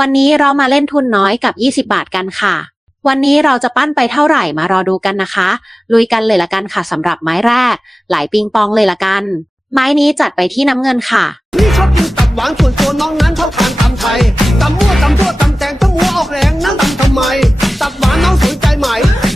วันนี้เรามาเล่นทุนน้อยกับ 20 บาทกันค่ะ วันนี้เราจะปั้นไปเท่าไหร่มารอดูกันนะคะ ลุยกันเลยละกันค่ะสำหรับไม้แรกหลายปิงปองเลยละกัน ไม้นี้จัดไปที่น้ำเงินค่ะพี่ชอบกินตับหวานส่วนตัวน้องนั้นชอบทานตำไทยตำมั่วตำทั่วตำแตงตำหัวออกแรงนั่งตำทำไม ตับหวานน้องสนใจไหม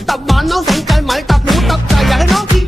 ตับหวานน้องสนใจไหม ตับหมูตับไก่อยากให้น้องกิน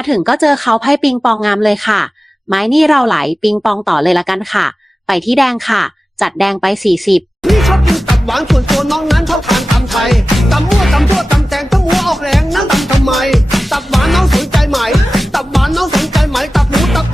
มาถึงก็เจอเขาไพ่ปิงปองงามเลยค่ะ ไม้นี่เราไหลปิงปองต่อเลยละกันค่ะ ไปที่แดงค่ะ จัดแดงไป 40 นี่ชอบกินตับหวานส่วนตัวน้องนั้นชอบทานตำไทยตำมั่วตำทั่วตำแตงตำหัวออกแรงนั่นตำทำไม ตับหวานน้องสนใจไหม ตับหวานน้องสนใจไหม ตับหมูตับ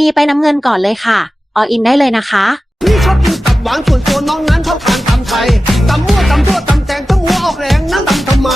นี้ไปน้ำเงินก่อนเลยค่ะ อออินได้เลยนะคะพี่ชอบกินตับหวานส่วนตัวน้องนั้นชอบทานตำไทยตำมั่วตำทั่วตำแตงตำหัวออกแรงนั่งตำทำไม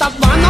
ตับหวาน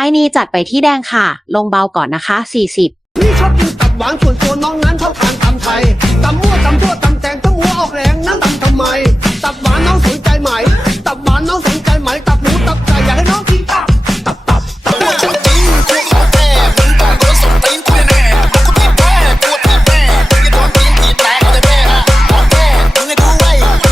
แท้ของไม้นี้จัดไปที่แดงค่ะ ลงเบาก่อนนะคะ 40นี่ชอบกินตับหวานส่วนตัวน้องนั้นชอบทานตำไทยตำ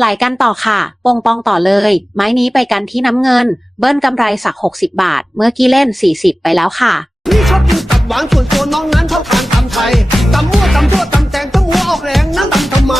ไหลกันต่อค่ะ ปงปองต่อเลย ไม้นี้ไปกันที่น้ำเงิน เบิ้ลกำไรสัก 60 บาท เมื่อกี้เล่น 40 ไปแล้วค่ะ นี่ชอบกินตับหวานส่วนตัวน้องนั้นชอบทานตำไทยตำมั่วตำทั่วตำแตงตำหัวออกแรงนั่งตำทำไม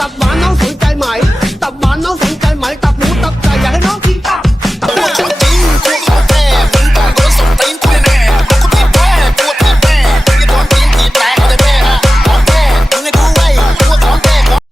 ตับหวานน้องสนใจไหม ตับหวานน้องสนใจไหม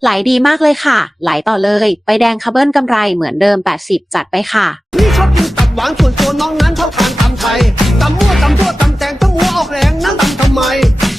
ไหลดีมากเลยค่ะ ไหลต่อเลย ไปแดงค่ะเบิ้ลกำไรเหมือนเดิม 80 จัดไปค่ะพี่ชอบกินตับหวานส่วนตัวน้องนั้นชอบทานตำไทยตำมั่วตำทั่วตำแตงตำหัวออกแรงนั่งตำทำไม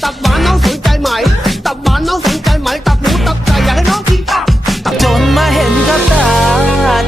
ตับหวานน้องสนใจไหม ตับหวานน้องสนใจไหม ตับหมูตับไก่อยากให้น้องกินตับจนมาเห็นกับตา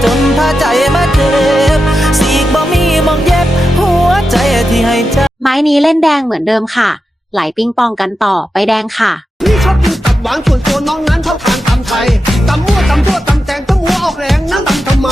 จนพาใจมาเจ็บสีกบ่มีมองเย็บ หัวใจที่ให้เจ้าไม้นี้เล่นแดงเหมือนเดิมค่ะ ไหลปิงปองกันต่อไปแดงค่ะพี่ชอบกินตับ หวานส่วนตัวน้องนั้นชอบทานตำไทยตำมั่วตำทั่วตำแตงตำหัวออกแรงนั่งตำทำไม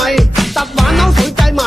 ตับหวานน้องสนใจไหม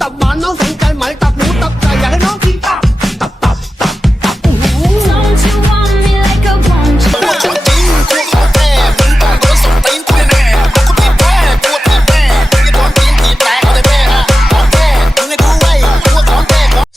ตับหวานน้องสนใจไหม ตับหมูตับไก่อยากให้น้องกินตับ ตับตับตับตับอู้หู Don't you want me like I want you? ตัวจริงคู่ของแท้มึงต้องโห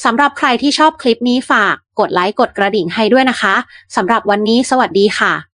สำหรับใครที่ชอบคลิปนี้ฝากกดไลค์กดกระดิ่งให้ด้วยนะคะ สำหรับวันนี้สวัสดีค่ะ